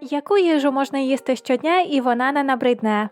Яку їжу можна їсти щодня і вона не набридне?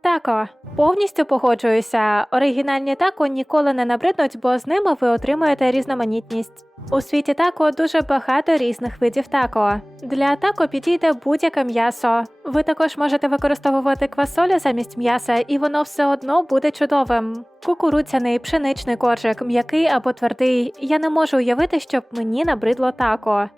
Тако, повністю погоджуюся. Оригінальні тако ніколи не набриднуть, бо з ними ви отримуєте різноманітність. У світі тако дуже багато різних видів тако. Для тако підійде будь-яке м'ясо. Ви також можете використовувати квасолю замість м'яса, і воно все одно буде чудовим. Кукурудзяний, пшеничний коржик, м'який або твердий. Я не можу уявити, щоб мені набридло тако.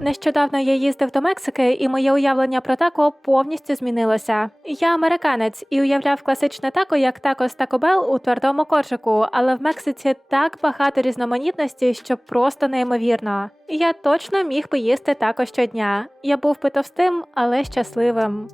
Нещодавно я їздив до Мексики, і моє уявлення про тако повністю змінилося. Я американець і уявляв класичне тако як тако з Taco у твердому коржику, але в Мексиці так багато різноманітності, що просто неймовірно. Я точно міг би їсти тако щодня. Я був би товстим, але щасливим.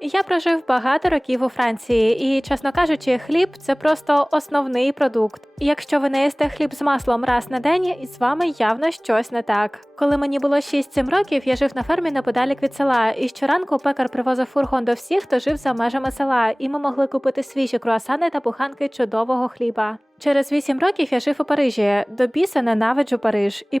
Я прожив багато років у Франції, і, чесно кажучи, хліб це просто основний продукт. Якщо ви не їсте хліб з маслом раз на день, з вами явно щось не так. Коли мені було 6-7 років, я жив на фермі неподалік від села, і щоранку пекар привозив фургон до всіх, хто жив за межами села, і ми могли купити свіжі круасани та буханки чудового хліба. Через 8 років я жив у Парижі. До біса ненавиджу Париж, і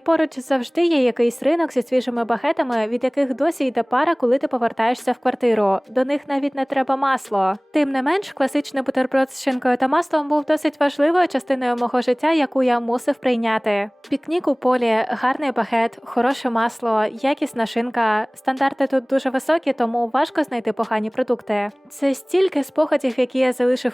поруч завжди є якийсь ринок зі свіжими багетами, від яких досі йде пара, коли ти повертаєшся в квартиру. До них навіть не треба масло. Тим не менш, класичний бутерброд з шинкою та маслом був досить важливою частиною мого життя, яку я мусив прийняти. Пікнік у полі, гарний багет, хороше масло, якісна шинка. Стандарти тут дуже високі, тому важко знайти погані продукти. Це стільки спогадів, які я залишив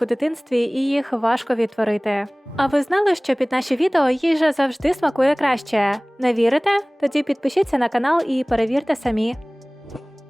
у дитинстві, і їх важко відтворити. А ви знали, що під наші відео їжа завжди смакує краще? Не вірите? Тоді підпишіться на канал і перевірте самі.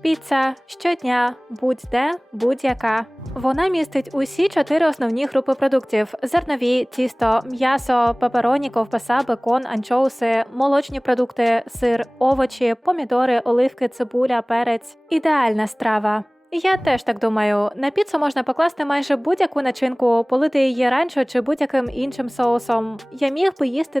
Піца щодня, будь-де, будь-яка. Вона містить усі чотири основні групи продуктів: зернові, тісто, м'ясо, пепероні, ковбаса, бекон, анчоуси, молочні продукти, сир, овочі, помідори, оливки, цибуля, перець. Ідеальна страва. Я теж так думаю. На піцу можна покласти майже будь-яку начинку, полити її ранчо чи будь-яким іншим соусом. Я міг би їсти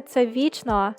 це вічно.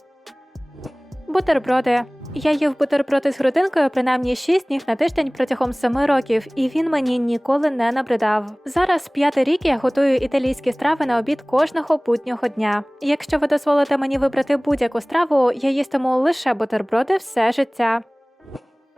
Бутерброди. Я їв бутерброди з грудинкою принаймні 6 днів на тиждень протягом 7 років, і він мені ніколи не набридав. Зараз п'ятий рік я готую італійські страви на обід кожного буднього дня. Якщо ви дозволите мені вибрати будь-яку страву, я їстиму лише бутерброди все життя.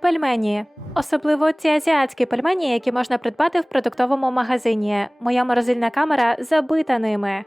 Пельмені, особливо ці азіатські пельмені, які можна придбати в продуктовому магазині. Моя морозильна камера забита ними.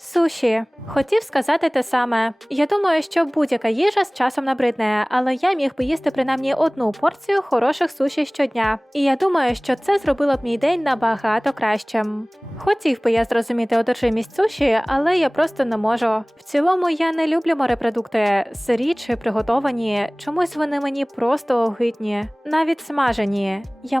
Суші. Хотів сказати те саме. Я думаю, що будь-яка їжа з часом набридне, але я міг би їсти принаймні одну порцію хороших суші щодня. І я думаю, що це зробило б мій день набагато кращим. Хотів би я зрозуміти одержимість суші, але я просто не можу. В цілому я не люблю морепродукти, сирі чи приготовані. Чомусь вони мені просто огидні, навіть смажені. Я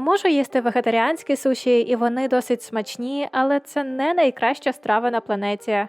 можу їсти вегетаріанські суші, і вони досить смачні, але це не найкраща страва на планеті.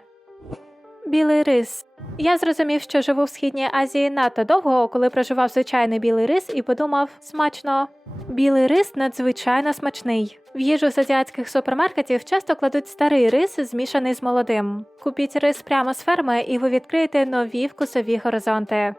Білий рис. Я зрозумів, що живу в східній Азії надто довго, коли проживав звичайний білий рис, і подумав смачно. Білий рис надзвичайно смачний. В їжу з азіатських супермаркетів часто кладуть старий рис, змішаний з молодим. Купіть рис прямо з ферми, і ви відкриєте нові вкусові горизонти.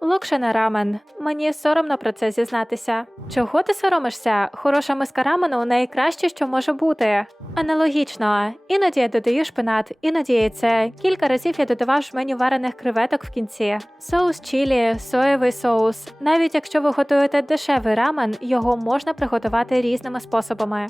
Локшина рамен. Мені соромно про це зізнатися. Чого ти соромишся? Хороша миска рамену найкраще, що може бути. Аналогічно, іноді я додаю шпинат, іноді яйце. Кілька разів я додавав жменю варених креветок в кінці. Соус чілі, соєвий соус. Навіть якщо ви готуєте дешевий рамен, його можна приготувати різними способами.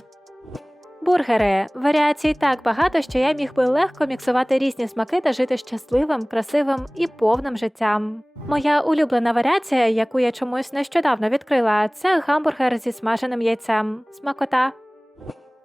Бургери. Варіацій так багато, що я міг би легко міксувати різні смаки та жити щасливим, красивим і повним життям. Моя улюблена варіація, яку я чомусь нещодавно відкрила, це гамбургер зі смаженим яйцем. Смакота.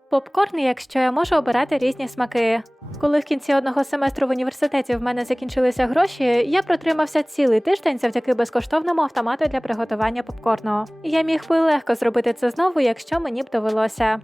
Попкорн, якщо я можу обирати різні смаки. Коли в кінці одного семестру в університеті в мене закінчилися гроші, я протримався цілий тиждень завдяки безкоштовному автомату для приготування попкорну. Я міг би легко зробити це знову, якщо мені б довелося.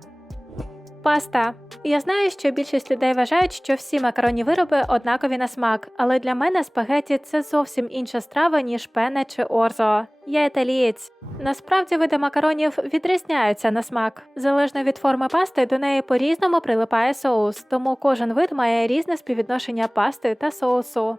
Паста. Я знаю, що більшість людей вважають, що всі макаронні вироби однакові на смак, але для мене спагеті це зовсім інша страва, ніж пене чи орзо. Я італієць. Насправді види макаронів відрізняються на смак. Залежно від форми пасти, до неї по-різному прилипає соус, тому кожен вид має різне співвідношення пасти та соусу.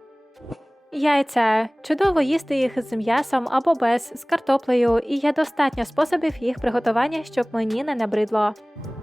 Яйця чудово їсти їх з м'ясом або без, з картоплею, і є достатньо способів їх приготування, щоб мені не набридло.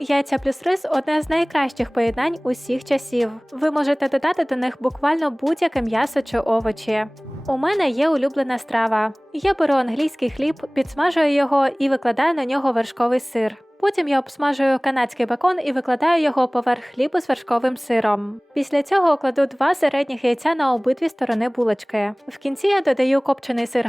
Яйця плюс рис одне з найкращих поєднань усіх часів. Ви можете додати до них буквально будь-яке м'ясо чи овочі. У мене є улюблена страва. Я беру англійський хліб, підсмажую його і викладаю на нього вершковий сир. Потім я обсмажую канадський бекон і викладаю його поверх хлібу з вершковим сиром. Після цього кладу два середніх яйця на обидві сторони булочки. В кінці я додаю копчений сир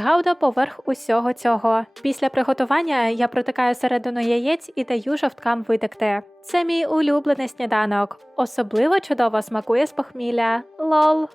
гауда поверх усього цього. Після приготування я протикаю середину яєць і даю жовткам витекти. Це мій улюблений сніданок. Особливо чудово смакує з похмілля. Лол.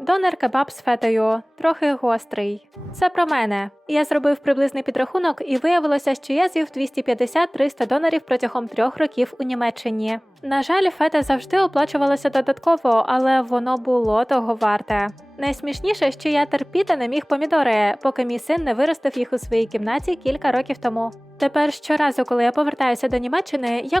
Донер кебаб з фетою, трохи гострий. Це про мене. Я зробив приблизний підрахунок і виявилося, що я з'їв 250-300 донорів протягом трьох років у Німеччині. На жаль, фета завжди оплачувалася додатково, але воно було того варте. Найсмішніше, що я терпіти не міг помідори, поки мій син не виростив їх у своїй кімнаті кілька років тому. Тепер щоразу, коли я повертаюся до Німеччини, я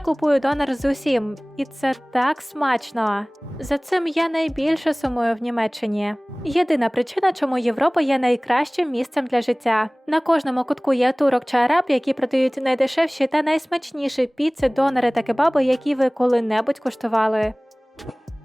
купую донор з усім, і це так смачно. За цим я найбільше сумую в Німеччині. Єдина причина, чому Європа є найкращим місцем для життя. На кожному кутку є турок чи араб, які продають найдешевші та найсмачніші піци, донори та кебаби, які ви коли-небудь куштували.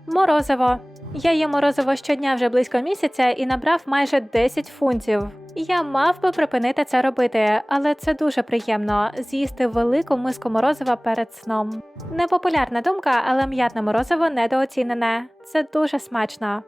Морозиво. Я їм морозиво щодня вже близько місяця і набрав майже 10 фунтів. Я мав би припинити це робити, але це дуже приємно з'їсти велику миску морозива перед сном. Непопулярна думка, але м'ятне морозиво недооцінене. Це дуже смачно.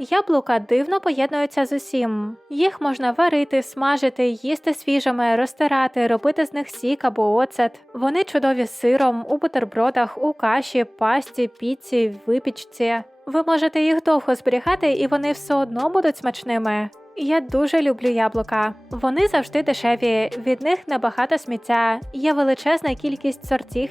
Яблука дивно поєднуються з усім. Їх можна варити, смажити, їсти свіжими, розтирати, робити з них сік або оцет. Вони чудові з сиром, у бутербродах, у каші, пасті, піці, випічці. Ви можете їх довго зберігати, і вони все одно будуть смачними. Я дуже люблю яблука. Вони завжди дешеві, від них небагато сміття. Є величезна кількість сортів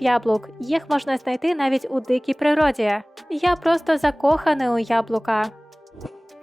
яблук. Їх можна знайти навіть у дикій природі. Я просто закоханий у яблука.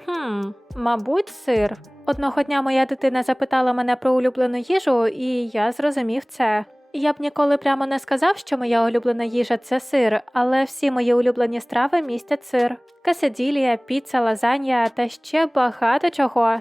Хм, мабуть, сир. Одного дня моя дитина запитала мене про улюблену їжу, і я зрозумів це. Я б ніколи прямо не сказав, що моя улюблена їжа це сир, але всі мої улюблені страви містять сир: касаділія, піца, лазанья та ще багато чого.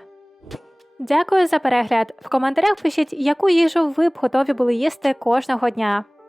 Дякую за перегляд. В коментарях пишіть, яку їжу ви б готові були їсти кожного дня.